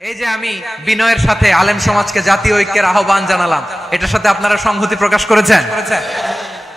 এই যে আমি বিনয়ের সাথে আলেম সমাজকে জাতীয় ঐক্যের আহ্বান জানালাম এটার সাথে আপনারা সংহতি প্রকাশ করেছেন?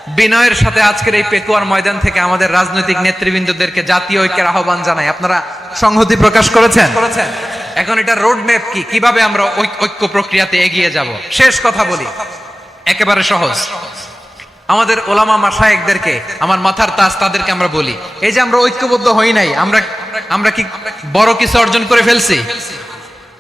বিনয়ের সাথে আজকের এই পেকুয়ার ময়দান থেকে আমাদের রাজনৈতিক নেতৃবৃন্দদেরকে জাতীয় ঐক্যের আহ্বান জানাই। আপনারা সংহতি প্রকাশ করেছেন? এখন এটা রোড ম্যাপ কি? কীভাবে আমরা ঐক- ঐক্য প্রক্রিয়াতে এগিয়ে যাব? শেষ কথা বলি। একেবারে সহজ। আমাদের ওলামা মাসায়েকদেরকে আমার মাথার তাজ তাদেরকে আমরা বলি। এই যে আমরা ঐক্যবদ্ধ হই নাই আমরা আমরা কি বড় কিছু অর্জন করে ফেলছি?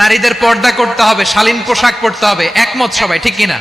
নারীদের পর্দা করতে হবে, শালীন পোশাক পরতে হবে, একমত সবাই, ঠিক কিনা?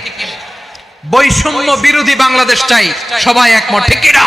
বৈষম্য বিরোধী বাংলাদেশ চাই, সবাই একমত, ঠিক কিনা?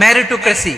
ম্যারিটোক্রেসি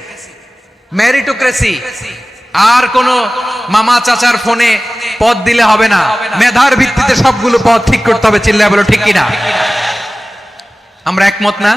ম্যারিটোক্রেসি আর কোন মামা চাচার ফোনে পদ দিলে হবে না, মেধার ভিত্তিতে সবগুলো পদ ঠিক করতে হবে, চিল্লায় বলো, ঠিক কিনা? আমরা একমত না?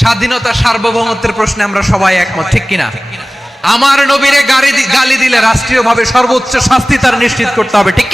স্বাধীনতা সার্বভৌমত্বের প্রশ্নে আমরা সবাই একমত, ঠিক কিনা? আমার নবীরে গাড়ি গালি দিলে রাষ্ট্রীয়ভাবে সর্বোচ্চ শাস্তি তার নিশ্চিত করতে হবে, ঠিক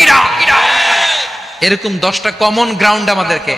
এরকম দশটা কমন গ্রাউন্ড আমাদেরকে।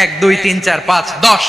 এক, দুই, তিন, চার, পাঁচ, দশ।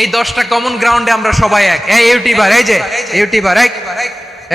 এই দশটা কমন গ্রাউন্ডে আমরা সবাই এক। এই ইউটিউবার, এই যে, ইউটিউবার এক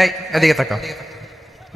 এই, এদিকে তাকাও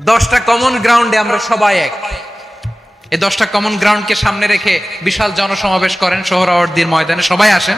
দশটা কমন গ্রাউন্ডে আমরা সবাই এক। এই দশটা কমন গ্রাউন্ডকে সামনে রেখে বিশাল জনসমাবেশ করেন সোহরাওয়ার্দির ময়দানে। সবাই আসেন।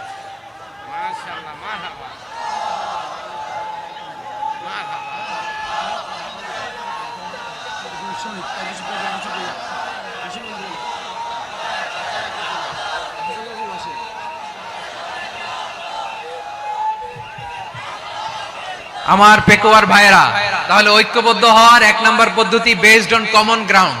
আমার পেকোয়ার ভাইরা তাহলে ঐক্যবদ্ধ হওয়ার এক নম্বর পদ্ধতি based on common ground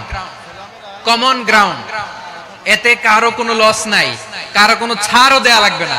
common ground এতে কারও কোনো লস নাই, কারও কোনো ছাড়ও দেয়া লাগবে না।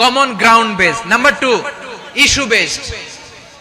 common ground base number two issue based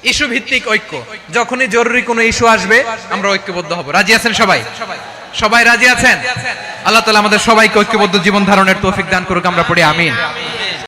issue ভিত্তিক ঐক্য। যখনই জরুরি কোনো ইস্যু আসবে, আমরা ঐক্যবদ্ধ হব। রাজি আছেন সবাই? সবাই রাজি আছেন? আল্লাহ তালা আমাদের সবাইকে ঐক্যবদ্ধ জীবন ধারণের তৌফিক দান করুক, আমরা পড়ি আমিন।